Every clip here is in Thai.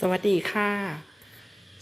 สวัสดีค่ะ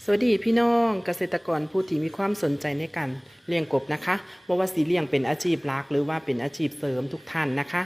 สวัสดีพี่น้องเกษตรกรผู้ที่มีความสนใจในการเลี้ยงกบนะคะบ่ว่าสีเลี้ยงเป็นอาชีพหลักหรือว่าเป็นอาชีพเสริมทุกท่านนะคะ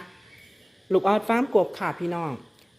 ลูกออดฟาร์มกบค่ะพี่น้อง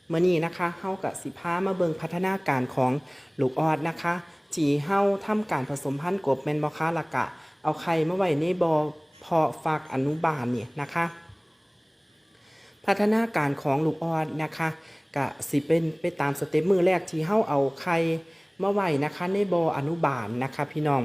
เมื่อนี้นะคะเฮากับสิพามาเบิงพัฒนาการของลูกออดนะคะจีเฮาทำการผสมพันธุ์กบแมนบอคะละกะ เอาไข่มาไว้ในบอเพาะฟักอนุบาลเนี่ยนะคะ พัฒนาการของลูกออดนะคะ กะสิเป็นไปตามสเต็ปมือแรกที่เฮาเอาไข่มาไว้นะคะ ในบออนุบาลนะคะ พี่น้อง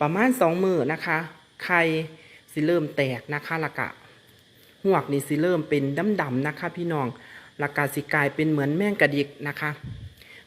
ประมาณสองมือนะคะไข่สิเริ่มแตกนะคะละกะหวกนี่สิเริ่มเป็นดำๆนะคะ พี่น้องละกะสิกลายเป็นเหมือนแมงกระดิกนะคะ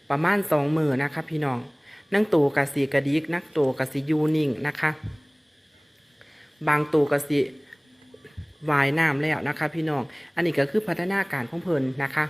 ประมาณสองมือนะคะ พี่น้องนั่งตัวกะสีกระดิกนักตัวกะสียูนิ่งนะคะ บางตัวกะสีวายน้ำแล้วนะคะ พี่น้อง อันนี้ก็คือพัฒนาการของเพลินนะคะ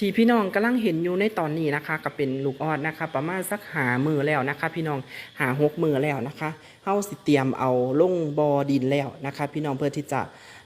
ที่พี่น้องกำลังเห็นอยู่ในตอนนี้นะคะ ก็เป็นลูกออดนะคะ ประมาณสักหามือแล้วนะคะ พี่น้องหาหกมือแล้วนะคะเฮาสิเตรียมเอาลงบอดินแล้วนะคะ พี่น้องเพื่อที่จะ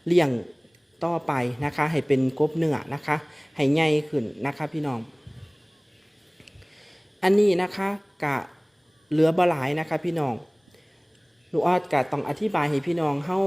เลี้ยงต่อไปนะคะ ให้เป็นกบเนื้อนะคะให้ใหญ่ขึ้นนะคะ พี่น้อง อันนี้นะคะกะเหลือบหลายนะคะ พี่น้องลูกออดกะต้องอธิบายให้พี่น้องเฮา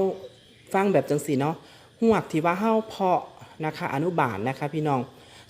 ฟังแบบจังสีเนาะหวกที่ว่าเฮาเพาะนะคะ อนุบาลนะคะ พี่น้อง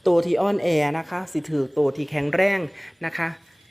ตัวที่อ่อนแอนะคะสิถือตัวที่แข็งแรงนะคะ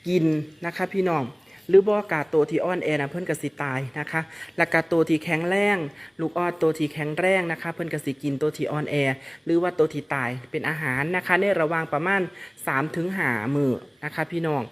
กินนะคะพี่น้องหรือบอกาตัวที่อ่อนแอนะเพื่อนกสิตายนะคะแล้วกาตัวที่แข็งแรง ลูกออดตัวที่แข็งแรงนะคะ เพื่อนกสิกินตัวที่อ่อนแอ หรือว่าตัวที่ตายเป็นอาหารนะคะในระว่างประมาณ3ถึงหามือนะคะ พี่น้อง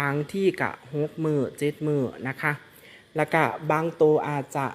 บางที่กะหกมือเจ็ดมือนะคะแล้วก็บางตัวอาจจะ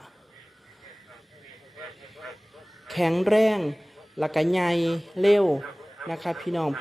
แข็งแรงแล้วก็ใหญ่เร็ว นะคะพี่น้อง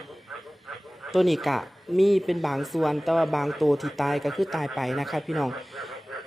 ตัวนี้กะมีเป็นบางส่วนแต่ว่าบางตัวที่ตายก็คือตายไปนะคะพี่น้อง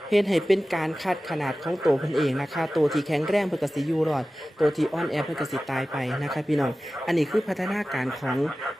เห็นให้เป็นการคัดขนาดของตัวเพิ่นเองนะคะตัวที่แข็งแรงเพิ่นก็สิอยู่รอด ตัวที่อ่อนแอเพิ่นก็สิตายไปนะคะพี่น้อง อันนี้คือพัฒนาการของ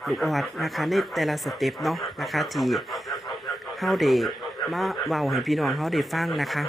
ลูกออดนะคะในแต่ละสเต็ปเนาะนะคะที่เฮาได้มาเว้าให้พี่น้องเฮาได้ฟังนะคะ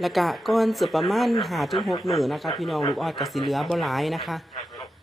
แล้วก็ก้อนสิประมาณหาถึงหกหมื่นนะคะพี่น้องลูกออดกับสีเหลือบ่หลายนะคะ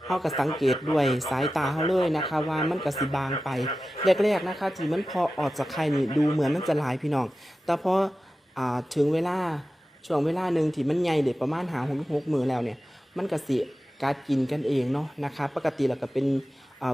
เขาก็สังเกตด้วยสายตาเขาเลยนะคะ ว่ามันกับสีบางไปแรกๆนะคะที่มันพอออกจากไข่นี่ดูเหมือนมันจะหลายพี่น้อง แต่พออ่าถึงเวลาช่วงเวลาหนึ่งที่มันใหญ่เด็ประมาณหาหกหกมื่นแล้วเนี่ย มันก็สิการกินกันเองเนาะนะคะปกติแล้วก็เป็น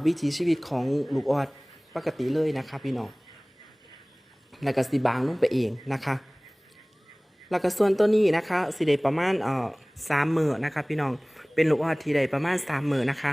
วิถีชีวิตของลูกออดปกติเลยนะคะพี่น้องแล้วก็สีบางลงไปเองนะคะแล้วก็ส่วนตัวนี้นะคะสิได้ประมาณเอ่อสามมือนะคะพี่น้อง เป็นลูกออดที่ได้ประมาณสามมือนะคะ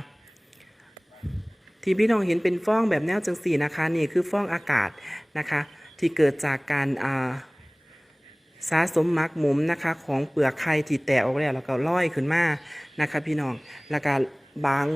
ที่พี่น้องเห็นเป็นฟองแบบแนวจังสี่นะคะ นี่คือฟองอากาศนะคะ ที่เกิดจากการอ่าสะสมมักหมุมนะคะ ของเปลือกไข่ที่แตกออกแล้วแล้วก็ลอยขึ้นมานะคะ พี่น้องแล้วก็บาง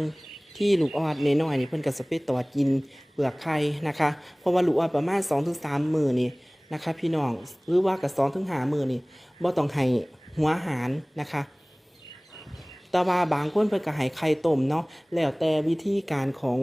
ที่ลูกออดน้อยนี่เพิ่นก็สเปตอดกินเปลือกไข่นะคะ เพราะว่าลูกออดประมาณ2-3มือนี่นะคะ พี่น้องหรือว่ากับสองถึงหามือนี่บ่ต้องให้หัวอาหารนะคะ แต่ว่าบางคนเพิ่นก็ให้ไข่ต้มเนาะแล้วแต่วิธีการของ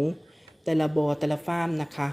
แต่ละบอแต่ละฟาร์มนะคะ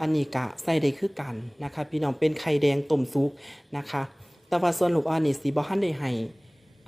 อันนี้กะใส่ได้คือกันนะคะ พี่น้องเป็นไข่แดงต้มซุกนะคะ แต่ว่าส่วนลูกอ่อนนี่สิบ่ทันได้ให้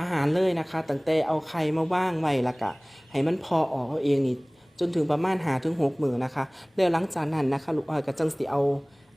อาหารเลยนะคะตั้งแต่เอาไข่มาว่างไว้ละกะให้มันพอออกเอาเองนี่จนถึงประมาณหาถึงหกมือนะคะแล้วหลังจากนั้นนะคะลูกอ่อนก็จังสิเอา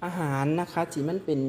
อาหารนะคะที่มันเป็น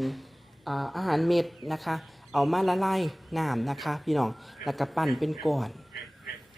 อาหารเม็ดนะคะ เอามาละลายน้ำนะคะ พี่น้องแล้วก็ปั้นเป็นก้อน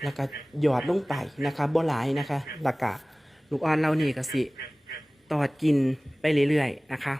แล้วก็หยอดลงไปนะคะบ่หลายนะคะแล้วก็ลูกอ่อนเรานี่ก็สิตอดกินไปเรื่อยๆนะคะ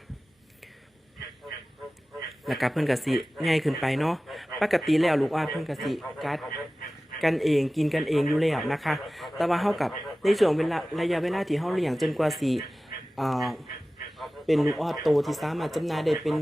แล้วก็เพิ่นก็สิง่ายขึ้นไปเนาะปกติแล้วลูกอ่อนเพิ่นก็สิกัดกันเองกินกันเองอยู่แล้วนะคะ แต่ว่าเฮากับในช่วงเวลาระยะเวลาที่เฮาเลี้ยงจนกว่าสิอ่า เป็นลูกออดโตที่สามารถจำหน่ายได้เป็น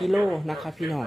กิโลนะคะพี่น้อง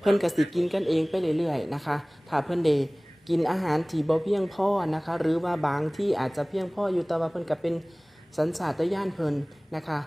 เพิ่นกสิกินกันเองไปเรื่อยๆนะคะถ้าเพิ่นได้กินอาหารที่บ่เพียงพอนะคะ หรือว่าบางที่อาจจะเพียงพออยู่แต่ว่าเพิ่นก็เป็นสัญชาตญาณเพิ่นนะคะ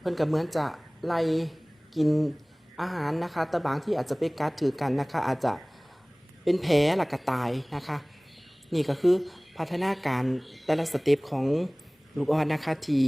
เพิ่นก็เหมือนจะไล่กินอาหารนะคะแต่บางที่อาจจะไปกัดถือกันนะคะ อาจจะเป็นแผลหลักก็ตายนะคะ นี่ก็คือพัฒนาการแต่ละสเต็ปของลูกออดนะคะที่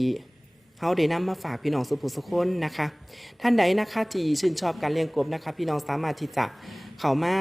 เฮาได้นำมาฝากพี่น้องสุภุสุคนนะคะ ท่านใดนะคะที่ชื่นชอบการเลี้ยงกบนะคะ พี่น้องสามารถที่จะเข้ามา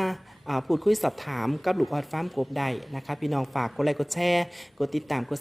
พูดคุยสอบถามกับลูกออดฟาร์มกบได้นะคะ พี่น้องฝากกดไลค์กดแชร์กดติดตามกด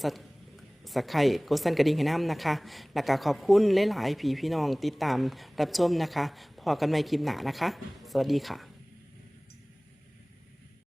สไครต์กดสั่นกระดิ่งให้น้ำนะคะ แล้วก็ขอบคุณหลายๆพี่พี่น้องติดตามรับชมนะคะ พอกันใหม่คลิปหน้านะคะ สวัสดีค่ะ